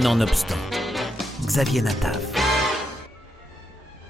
Nonobstant, Xavier Natav.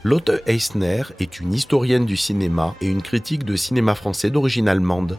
Lotte Eisner est une historienne du cinéma et une critique de cinéma français d'origine allemande.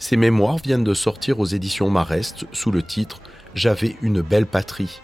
Ses mémoires viennent de sortir aux éditions Marest sous le titre J'avais une belle patrie.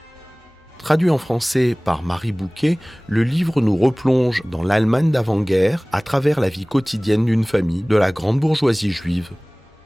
Traduit en français par Marie Bouquet, le livre nous replonge dans l'Allemagne d'avant-guerre à travers la vie quotidienne d'une famille de la grande bourgeoisie juive.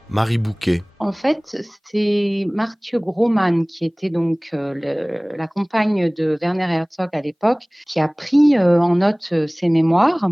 Marie Bouquet. En fait, c'est Marthe Grohmann, qui était donc euh, la compagne de Werner Herzog à l'époque, qui a pris euh, en note euh, ses mémoires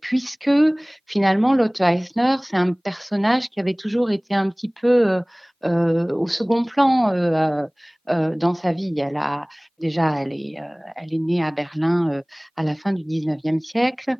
puisque finalement Lotte Eisner, c'est un personnage qui avait toujours été un petit peu au second plan dans sa vie. Elle a déjà, elle est, elle est née à Berlin à la fin du 19e siècle.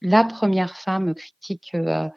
La première femme critique euh,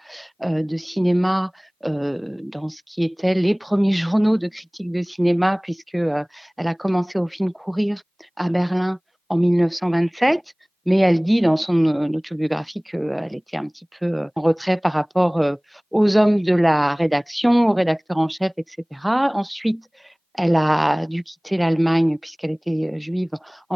euh, de cinéma euh, dans ce qui était les premiers journaux de critique de cinéma, puisque elle a commencé au film Courir à Berlin en 1927. Mais elle dit dans son autobiographie qu'elle était un petit peu en retrait par rapport aux hommes de la rédaction, aux rédacteurs en chef, etc. Ensuite, elle a dû quitter l'Allemagne puisqu'elle était juive en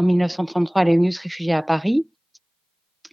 1933. Elle est venue se réfugier à Paris.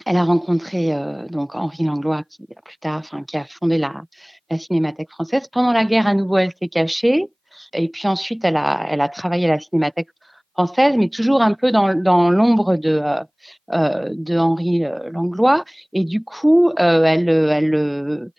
Elle a rencontré euh, donc Henri Langlois qui plus tard, enfin qui a fondé la, la Cinémathèque française. Pendant la guerre, à nouveau, elle s'est cachée. Et puis ensuite, elle a, elle a travaillé à la Cinémathèque française, mais toujours un peu dans, dans l'ombre de, euh, euh de Henri euh, Langlois. Et du coup, euh, elle, elle,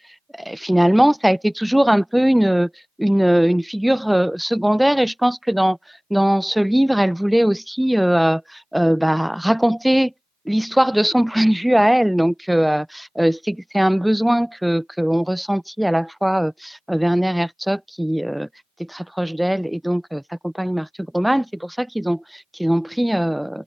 finalement, ça a été toujours un peu une, une, une figure secondaire. Et je pense que dans, dans ce livre, elle voulait aussi bah, raconter l'histoire de son point de vue à elle. Donc, euh, euh c'est un besoin que qu'on ressentit à la fois euh, Werner Herzog, qui euh, était très proche d'elle, et donc sa compagne Marthe Groman. C'est pour ça qu'ils ont qu'ils ont pris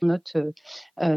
note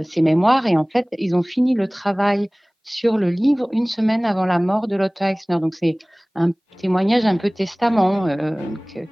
ses mémoires et en fait, ils ont fini le travail sur le livre une semaine avant la mort de Lotte Eisner. Donc c'est un témoignage un peu testament euh,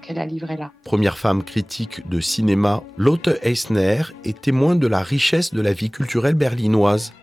qu'elle a livré là. Première femme critique de cinéma, Lotte Eisner est témoin de la richesse de la vie culturelle berlinoise.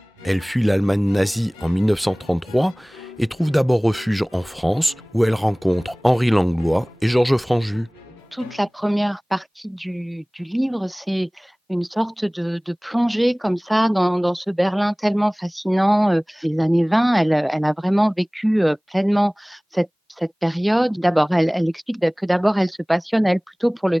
Elle fuit l'Allemagne nazie en 1933 et trouve d'abord refuge en France où elle rencontre Henri Langlois et Georges Franju toute la première partie du, livre, c'est une sorte de, plongée comme ça dans, ce Berlin tellement fascinant euh, des années 20. Elle, a vraiment vécu euh, pleinement cette cette période. D'abord, elle, explique que d'abord, elle se passionne, elle, plutôt pour le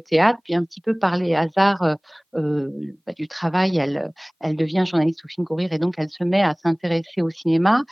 théâtre, puis un petit peu par les hasards euh, euh bah, du travail, elle, devient journaliste au film Courir et donc elle se met à s'intéresser au cinéma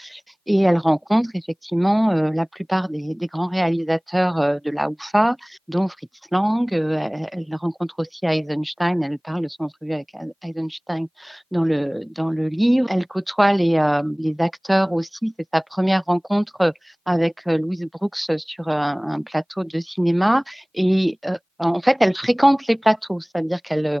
et elle rencontre effectivement euh, la plupart des, grands réalisateurs de la UFA, dont Fritz Lang. Elle, elle, rencontre aussi Eisenstein, elle parle de son entrevue avec Eisenstein dans le, dans le livre. Elle côtoie les, les acteurs aussi, c'est sa première rencontre avec Louise Brooks sur un, plateau de cinéma et euh, en fait, elle fréquente les plateaux, c'est-à-dire qu'elle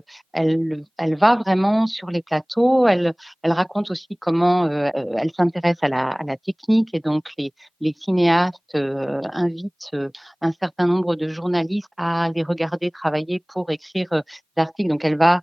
elle, elle va vraiment sur les plateaux. Elle, elle raconte aussi comment euh, elle s'intéresse à la, technique et donc les, les cinéastes euh, invitent un certain nombre de journalistes à les regarder travailler pour écrire des articles. Donc, elle va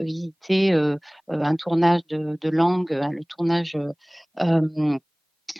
visiter un tournage de, de langue, le tournage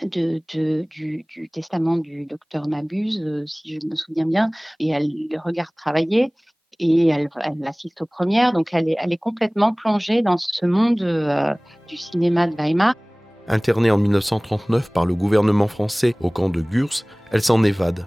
de, du, testament du docteur Mabuse, euh, si je me souviens bien, et elle le regarde travailler et elle, elle assiste aux premières. Donc elle est, elle est complètement plongée dans ce monde euh, du cinéma de Weimar. Internée en 1939 par le gouvernement français au camp de Gurs, elle s'en évade.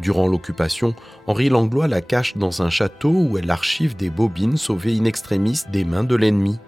Durant l'occupation, Henri Langlois la cache dans un château où elle archive des bobines sauvées in extremis des mains de l'ennemi.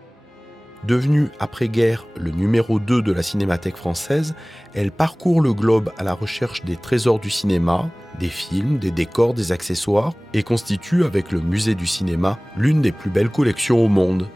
Devenue après-guerre le numéro 2 de la Cinémathèque française, elle parcourt le globe à la recherche des trésors du cinéma, des films, des décors, des accessoires, et constitue avec le musée du cinéma l'une des plus belles collections au monde.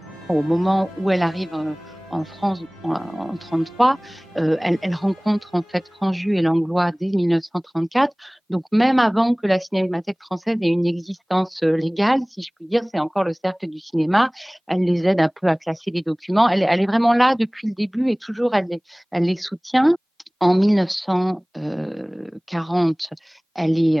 Au moment où elle arrive euh, en France en, 1933, euh, elle, rencontre en fait Franju et Langlois dès 1934. Donc même avant que la Cinémathèque française ait une existence euh, légale, si je puis dire, c'est encore le cercle du cinéma. Elle les aide un peu à classer les documents. Elle, est vraiment là depuis le début et toujours elle les, soutient. En 1940, elle est,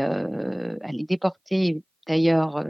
euh, elle est déportée d'ailleurs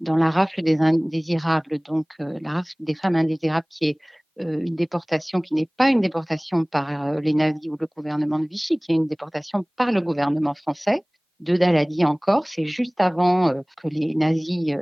dans la rafle des indésirables, donc la rafle des femmes indésirables qui est une déportation qui n'est pas une déportation par euh, les nazis ou le gouvernement de Vichy, qui est une déportation par le gouvernement français. de Daladi encore. C'est juste avant que les nazis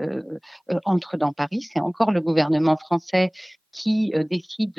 entrent dans Paris. C'est encore le gouvernement français qui décide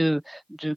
de,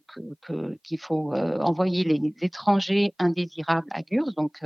qu'il faut envoyer les étrangers indésirables à Gurs. Donc,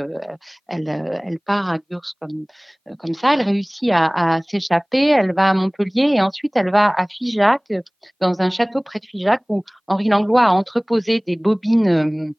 elle, elle part à Gurs comme, ça. Elle réussit à, s'échapper. Elle va à Montpellier et ensuite elle va à Figeac, dans un château près de Figeac où Henri Langlois a entreposé des bobines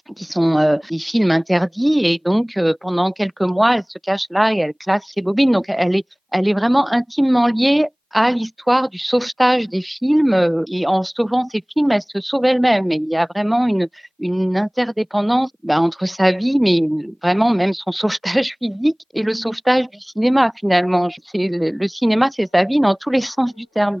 qui sont des films interdits et donc pendant quelques mois elle se cache là et elle classe ses bobines donc elle est vraiment intimement liée à l'histoire du sauvetage des films euh, et en sauvant ces films, elle se sauve elle-même. Il y a vraiment une, interdépendance ben, entre sa vie, mais vraiment même son sauvetage physique et le sauvetage du cinéma finalement. Le, cinéma, c'est sa vie dans tous les sens du terme,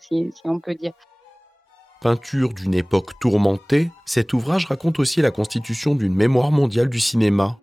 si on peut dire. Peinture d'une époque tourmentée, cet ouvrage raconte aussi la constitution d'une mémoire mondiale du cinéma,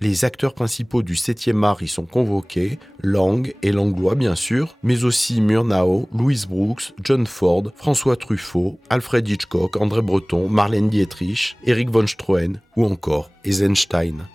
les acteurs principaux du 7e art y sont convoqués, Lang et Langlois bien sûr, mais aussi Murnau, Louise Brooks, John Ford, François Truffaut, Alfred Hitchcock, André Breton, Marlène Dietrich, Eric von Stroheim ou encore Eisenstein.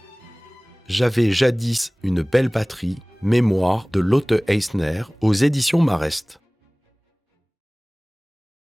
J'avais jadis une belle batterie, mémoire de Lotte Eisner aux éditions Marest.